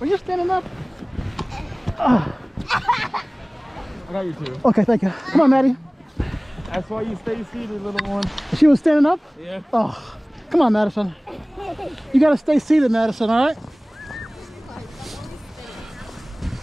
Are you standing up? Ah. I got you too. Okay, thank you. Come on, Maddie. That's why you stay seated, little one. She was standing up? Yeah. Oh, come on, Madison. You gotta stay seated, Madison, all right?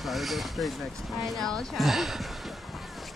Try to go straight next. time. I know, I'll try.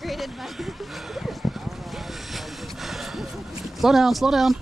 Great advice. Slow down, slow down.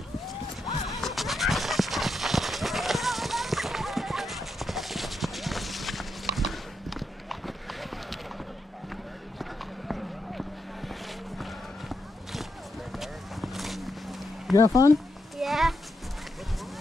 You have fun? Yeah.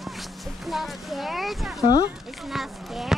It's not scared. Huh? It's not scared.